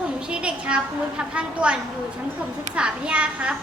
ผมชื่อเด็กชายภูมิพัฒน์พันต่วนอยู่ชั้นประถมศึกษาพิทยาครับ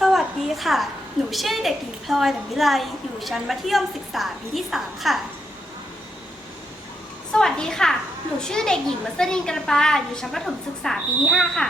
สวัสดีค่ะ หนูชื่อเด็กหญิงพลอยหนังวิไลอยู่ชั้นมัธยมศึกษาปีที่ 3 ค่ะ สวัสดีค่ะ หนูชื่อเด็กหญิงมัสรินกระปาอยู่ชั้นประถมศึกษาปีที่ 5 ค่ะ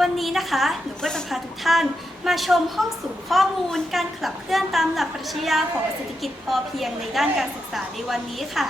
วันนี้นะคะ หนูก็จะพาทุกท่านมาชมห้องสู่ข้อมูล การขับเคลื่อนตามหลักปรัชญาของเศรษฐกิจพอเพียงในด้านการศึกษาในวันนี้ค่ะ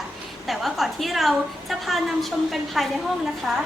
แต่ว่าก่อนที่เราจะพานำชมกันภายในห้องนะคะ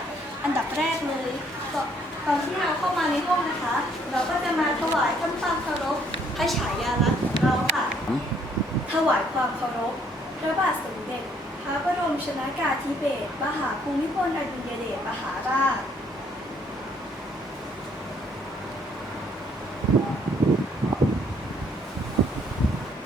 อันดับแรกเลยก่อนที่เราเข้ามาในห้องนะคะ เราก็จะมาถวายทำความเคารพพระฉายาลักษณ์ของเราค่ะ ถวายความเคารพพระบาทสมเด็จพระบรมชนากาธิเบศรมหาภูมิพลอดุลยเดชมหาราช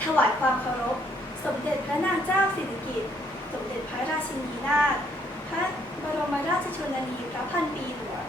ถวายความเคารพ สมเด็จพระนางเจ้าสิริกิติ์สมเด็จพระราชินีนาถ บรมราชชนนีพระพันปีหลวง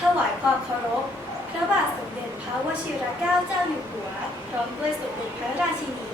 ถวายความเคารพ พระบาทสมเด็จพระวชิรเกล้าเจ้าอยู่หัว พร้อมด้วยสมเด็จพระราชินี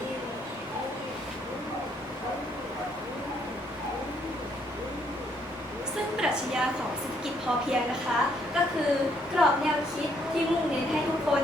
ซึ่งปรัชญาของเศรษฐกิจพอเพียงนะคะ ก็คือกรอบแนวคิดที่มุ่งเน้นให้ทุกคน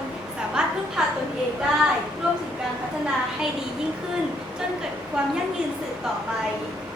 ามารถพึ่งพาตนเองได้ ร่วมถึงการพัฒนาให้ดียิ่งขึ้น จนเกิดความยั่งยืนสืบต่อไป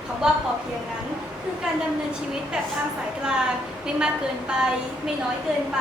คำว่าพอเพียงนั้น คือการดำเนินชีวิตแบบทางสายกลาง ไม่มากเกินไป ไม่น้อยเกินไป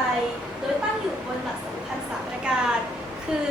โดยตั้งอยู่บนหลักสำคัญสามประการ คือ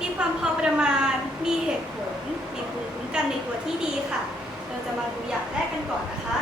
มีความพอประมาณ มีเหตุผล มีภูมิคุ้มกันในตัวที่ดีค่ะ เราจะมาดูอย่างแรกกันก่อนนะคะ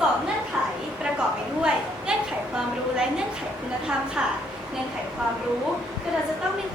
สองเงื่อนไขประกอบไปด้วย เงื่อนไขความรู้และเงื่อนไขคุณธรรมค่ะ เงื่อนไขความรู้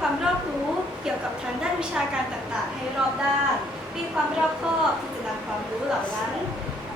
ความรอบรู้เกี่ยวกับทางด้านวิชาการต่างๆ ให้รอบด้าน มีความรอบคอบที่จะนำความรู้เหล่านั้น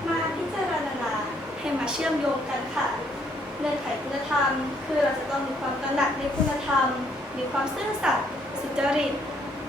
มาพิจารณาให้มาเชื่อมโยงกันค่ะเงื่อนไขคุณธรรม คือเราจะต้องมีความตระหนักในคุณธรรม มีความซื่อสัตย์สุจริต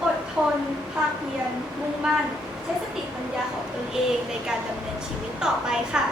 อดทน ภาคเพียร มุ่งมั่น ใช้สติปัญญาของตนเองในการดำเนินชีวิตต่อไปค่ะ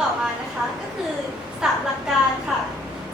ต่อมานะคะก็คือสามหลักการค่ะ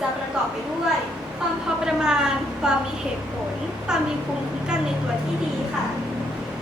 จะประกอบไปด้วย ความพอประมาณ ความมีเหตุผล ความมีภูมิคุ้มกันในตัวที่ดีค่ะ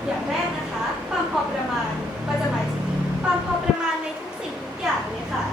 อย่างแรกนะคะ ความพอประมาณก็จะหมายถึงความพอประมาณในทุกสิ่งทุกอย่างเลยค่ะ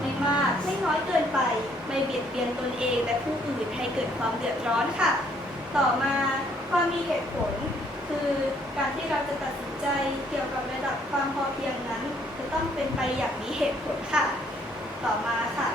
ไม่มากไม่น้อยเกินไป ไม่เบียดเบียนตนเองและผู้อื่นให้เกิดความเดือดร้อนค่ะ ต่อมาความมีเหตุผล คือการที่เราจะตัดสินใจเกี่ยวกับระดับความพอเพียงนั้น จะต้องเป็นไปอย่างมีเหตุผลค่ะ ต่อมาค่ะ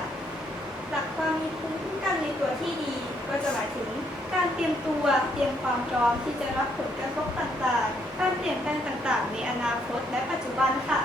หลักความมีภูมิคุ้มกันในตัวที่ดี ก็จะหมายถึงการเตรียมตัวเตรียมความพร้อมที่จะรับผลกระทบต่างๆ การเปลี่ยนแปลงต่างๆ ในอนาคตและปัจจุบันค่ะ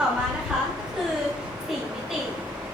ต่อมานะคะก็คือสิ่งมิติ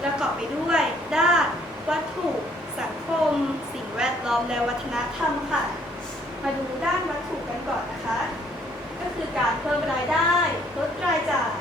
ประกอบไปด้วย ด้าน วัตถุ สังคม สิ่งแวดล้อมและวัฒนธรรมค่ะ มาดูด้านวัตถุกันก่อนนะคะ ก็คือการเพิ่มรายได้ลดรายจ่าย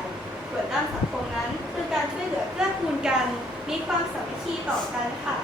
ส่วนด้านสังคมนั้น คือการช่วยเหลือเกื้อกูลกัน มีความสามัคคีต่อกันค่ะ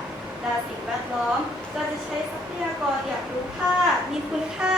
ด้านสิ่งแวดล้อมเราจะใช้ทรัพยากรอย่างรู้ค่า มีคุณค่า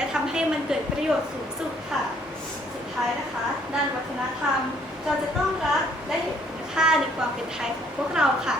และทำให้มันเกิดประโยชน์สูงสุดค่ะ สุดท้ายนะคะ ด้านวัฒนธรรม เราจะต้องรักและเห็นคุณค่าในความเป็นไทยของพวกเราค่ะ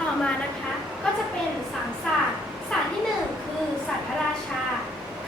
ต่อมานะคะก็จะเป็นสามศาสตร์ศาสตร์ที่ 1 คือศาสตร์พระราชา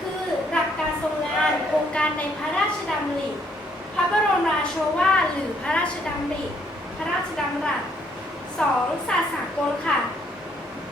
คือหลักการทรงงานโครงการในพระราชดำริพระบรมราโชวาหรือพระราชดำริ พระราชดำรัส 2. ศาสตร์สากลค่ะ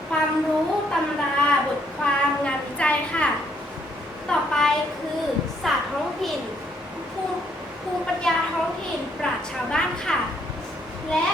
ความรู้ตำราบทความงานวิจัยค่ะ ต่อไปคือศาสตร์ท้องถิ่น ภูมิภูมิปัญญาท้องถิ่นปราชญ์ชาวบ้านค่ะ และ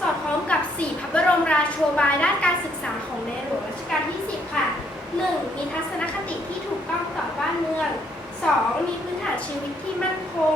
สอดคล้องกับ 4 พระบรมราโชบายด้านการศึกษาของในหลวงรัชกาลที่ 10 ค่ะ 1. มีทัศนคติที่ถูกต้องต่อบ้านเมือง 2. มีพื้นฐานชีวิตที่มั่นคง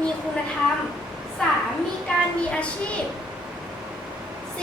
มีคุณธรรม 3. มีการมีอาชีพ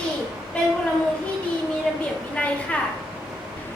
4. เป็นพลเมืองที่ดีมีระเบียบวินัยค่ะ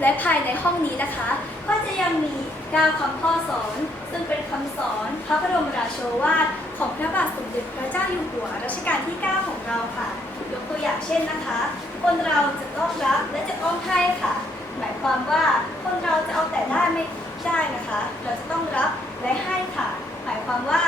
และภายในห้องนี้นะคะ ก็จะยังมี9คำพ่อสอน ซึ่งเป็นคำสอนพระบรมราโชวาทของพระบาทสมเด็จพระเจ้าอยู่หัวรัชกาลที่ 9 ของเราค่ะ ยกตัวอย่างเช่นนะคะ คนเราจะต้องรับและจะต้องให้ค่ะ หมายความว่าคนเราจะเอาแต่ได้ไม่ได้นะคะ เราจะต้องรับและให้ค่ะ หมายความว่า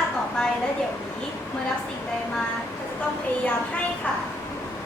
และเดี๋ยวนี้เมื่อรับสิ่งใดมาก็จะต้องพยายามให้ค่ะ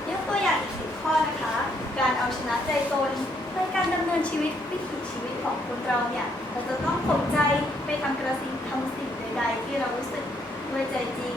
ยกตัวอย่างอีกหนึ่งข้อนะคะ การเอาชนะใจตนในการดำเนินชีวิตวิถีชีวิตของคนเราเนี่ยเราจะต้องข่มใจไปทำกระสิ่งทำสิ่งใด ๆ ที่เรารู้สึกด้วยใจจริง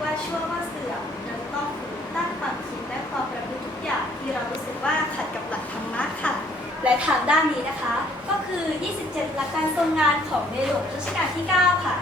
ว่าชั่วว่าเสื่อมเราต้องฝืนต้านความคิดและความประพฤติทุกอย่างที่เรารู้สึกว่าขัดกับหลักธรรมะค่ะ และทางด้านนี้นะคะ ก็คือ 27 หลักการทรงงานของในหลวงรัชกาลที่ 9 ค่ะ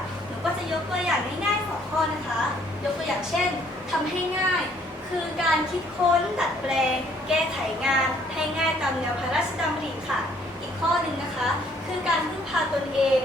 ก็จะยกตัวอย่างง่ายๆสองข้อนะคะ ยกตัวอย่างเช่นทำให้ง่าย คือการคิดค้นดัดแปลง แก้ไขงาน ให้ง่ายตามแนวพระราชดำริค่ะ อีกข้อหนึ่งนะคะ คือการพึ่งพาตนเอง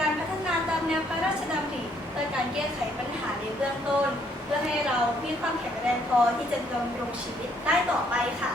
การพัฒนาตามแนวพระราชดำริเพื่อการแก้ไขปัญหาในเบื้องต้น เพื่อให้เรามีความแข็งแรงพอที่จะดำรงชีวิตได้ต่อไปค่ะ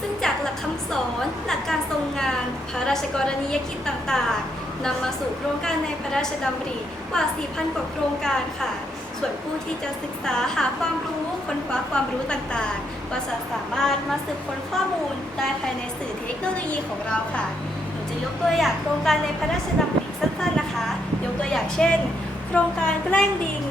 ซึ่งจากหลักคำสอน หลักการทรงงาน พระราชกรณียกิจต่างๆ นำมาสู่โครงการในพระราชดำริกว่า 4,000 กว่าโครงการค่ะ ส่วนผู้ที่จะศึกษาหาความรู้ค้นคว้าความรู้ต่างๆ ก็จะสามารถมาสืบค้นข้อมูลได้ภายในสื่อเทคโนโลยีของเราค่ะ หนูจะยกตัวอย่างโครงการในพระราชดำริสั้นๆนะคะ ยกตัวอย่างเช่น โครงการแกล้งลิง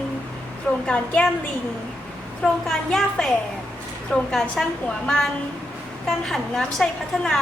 โครงการแก้มลิง โครงการย่าแฝดโครงการช่างหัวมัน การหันน้ำชัยพัฒนา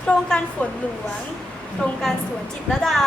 โครงการฝนหลวง โครงการสวนจิตรดา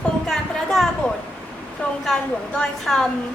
โครงการพระดาบท โครงการหลวงดอยค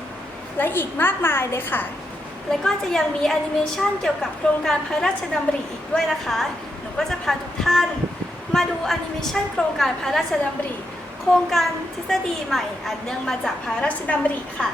ำและอีกมากมายเลยค่ะ และก็จะยังมีแอนิเมชันเกี่ยวกับโครงการพระราชดำริอีกด้วยนะคะ หนูก็จะพาทุกท่าน มาดูแอนิเมชันโครงการพระราชดำริ โครงการทฤษฎีใหม่อันเนื่องมาจากพระราชดำริค่ะ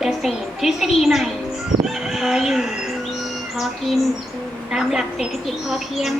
เกษตรทฤษฎีใหม่ ออยู่ พอกิน ตามหลักเศรษฐกิจพอเพียง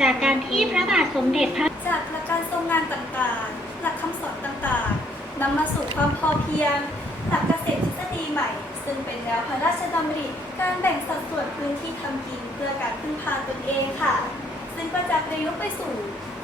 จากการที่พระบาทสมเด็จพระจากหลักการทรงงานต่างๆ หลักคำสอนต่างๆนำมาสู่ความพอเพียง หลักเกษตรทฤษฎีใหม่ ซึ่งเป็นแนวพระราชดำริการแบ่งสัดส่วนพื้นที่ทำกินเพื่อการพึ่งพาตนเองค่ะ ซึ่งก็จะประยุกต์ไปสู่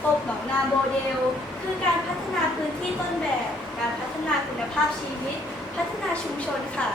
ปกหนองนาโมเดล คือการพัฒนาพื้นที่ต้นแบบ การพัฒนาคุณภาพชีวิต พัฒนาชุมชนค่ะ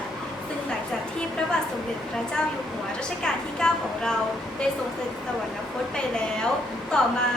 ซึ่งหลังจากที่พระบาทสมเด็จพระเจ้าอยู่หัวรัชกาลที่ 9 ของเรา ได้ทรงเสด็จสวรรคตไปแล้ว ต่อมา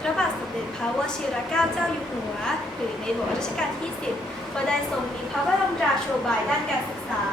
พระบาทสมเด็จพระวชิรเกล้าเจ้าอยู่หัว หรือในหลวงรัชกาลที่ 10 ก็ได้ทรงมีพระบรมราโชบายด้านการศึกษา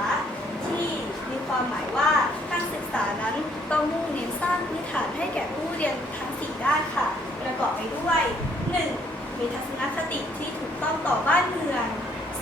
ที่มีความหมายว่าการศึกษานั้นต้องมุ่งเน้นสร้างพื้นฐานให้แก่ผู้เรียนทั้ง 4 ด้านค่ะ ประกอบไปด้วย 1. มีทัศนคติที่ถูกต้องต่อบ้านเมือง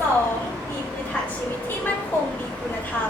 2. มีพื้นฐานชีวิตที่มั่นคงมีคุณธรรม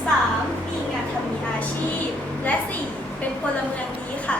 3. มีงานทำมีอาชีพ และ 4. เป็นพลเมืองดีค่ะ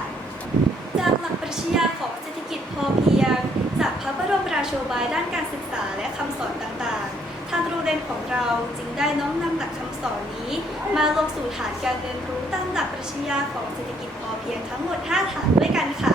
จากหลักปรัชญาของเศรษฐกิจพอเพียง จากพระบรมราโชบายด้านการศึกษาและคำสอนต่างๆ ทางโรงเรียนของเราจึงได้น้อมนำหลักคำสอนนี้ มาลงสู่ฐานการเรียนรู้ตามหลักปรัชญาของเศรษฐกิจพอเพียงทั้งหมด 5 ฐานด้วยกันค่ะ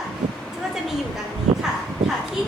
ซึ่งก็จะมีอยู่ดังนี้ค่ะ ฐานที่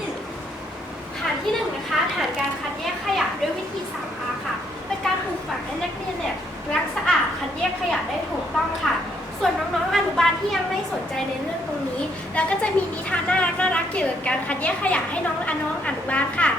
1 ฐานที่หนึ่งนะคะฐานการคัดแยก ยะด้วยวิธี 3R ค่ะ เป็นการปลูกฝังให้นักเรียนเนี่ยรักสะอาดคัดแยกขยะได้ถูกต้องค่ะ ส่วนน้องๆอนุบาลที่ยังไม่สนใจในเรื่องตรงนี้ แล้วก็จะมีนิทานน่ารักน่ารักเกี่ยวกับการคัดแยกขยะให้น้องอน้องอนุบาลค่ะ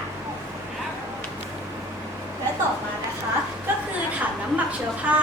และต่อมานะคะ ก็คือฐานน้ำหมักเชื้อผ้า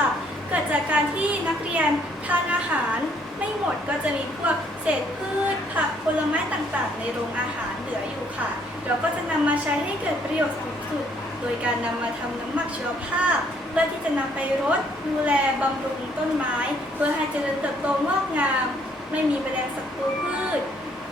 เกิดจากการที่นักเรียนทานอาหารไม่หมดก็จะมีพวกเศษพืช ผักผลไม้ต่างๆ ในโรงอาหารเหลืออยู่ค่ะเราก็จะนำมาใช้ให้เกิดประโยชน์สูงสุด โดยการนำมาทำน้ำหมักเชื้อผ้าเพื่อที่จะนำไปรดดูแลบำรุงต้นไม้ เพื่อให้เจริญเติบโตงอกงาม ไม่มีแมลงศัตรูพืช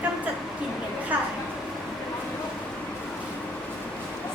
กำจัดกลิ่นเหม็นค่ะ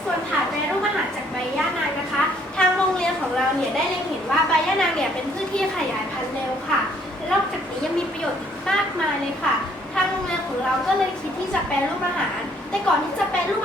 ส่วนฐานแปรรูปอาหารจากใบย่านางนะคะ ทางโรงเรียนของเราเนี่ยได้เล็งเห็นว่าใบย่านางเนี่ยเป็นพืชที่ขยายพันธุ์เร็วค่ะและนอกจากนี้ยังมีประโยชน์อีกมากมายเลยค่ะ ทางโรงเรียนของเราก็เลยคิดที่จะแปรรูปอาหาร แต่ก่อนที่จะแปรรูป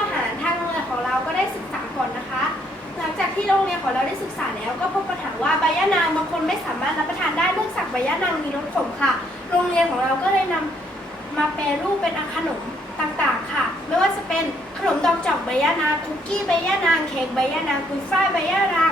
ที่โรงเรียนของเราได้ศึกษาแล้ว ก็พบปัญหาว่าใบย่านางบางคนไม่สามารถรับประทานได้เนื่องจากใบย่านางมีรสขมค่ะ โรงเรียนของเราก็เลยนำมาแปรรูปเป็นอาขนมต่างๆ ค่ะ ไม่ว่าจะเป็นขนมดอกจอกใบย่านางคุกกี้ใบย่านางเค้กใบย่านางกุยฝ้ายใบย่านาง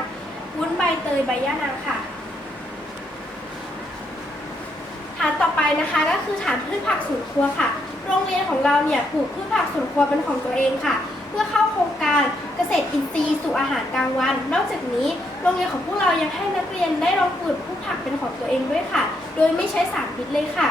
วุ้นใบเตยใบย่านางค่ะฐานต่อไปนะคะก็คือฐานพืชผักสวนครัวค่ะ โรงเรียนของเราเนี่ยปลูกพืชผักสวนครัวเป็นของตัวเองค่ะ พื่อเข้าโครงการเกษตรอินทรีย์สู่อาหารกลางวัน นอกจากนี้โรงเรียนของพวกเรายังให้นักเรียนได้ลองปลูกพืชผักเป็นของตัวเองด้วยค่ะ โดยไม่ใช้สารพิษเลยค่ะ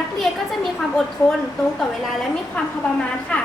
นักเรียนก็จะมีความอดทนตรงต่อเวลาและมีความพอประมาณค่ะ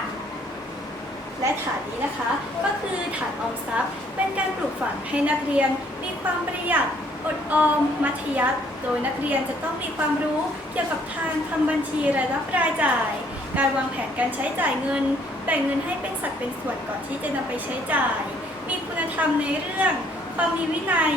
และฐานนี้นะคะ ก็คือฐานออมทรัพย์ เป็นการปลูกฝังให้นักเรียน มีความประหยัดอดออม มัธยัสถ์โดยนักเรียนจะต้องมีความรู้เกี่ยวกับทางทำบัญชีรายรับรายจ่าย การวางแผนการใช้จ่ายเงิน แบ่งเงินให้เป็นสัดเป็นส่วนก่อนที่จะนำไปใช้จ่าย มีคุณธรรมในเรื่อง ความมีวินัย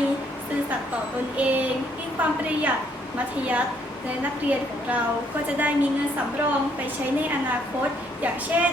ซื่อสัตย์ต่อตนเอง มีความประหยัด มัธยัสถ์และนักเรียนของเราก็จะได้มีเงินสำรองไปใช้ในอนาคต อย่างเช่น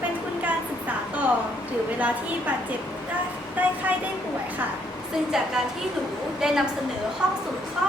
เป็นทุนการศึกษาต่อ หรือเวลาที่บาดเจ็บได้ได้ไข้ได้ป่วยค่ะ ซึ่งจากการที่หนูได้นำเสนอห้องสูตรข้อ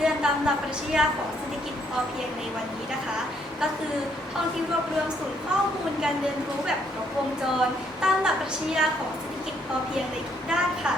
เรื่อนตามหลักปรัชญาของเศรษฐกิจพอเพียงในวันนี้นะคะ ก็คือห้องที่รวบรวมศูนย์ข้อมูลการเรียนรู้แบบครบวงจร ตามหลักปรัชญาของเศรษฐกิจพอเพียงในทุกด้านค่ะ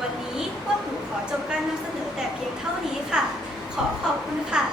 วันนี้พวกหนูขอจบการนำเสนอแต่เพียงเท่านี้ค่ะ ขอขอบคุณค่ะ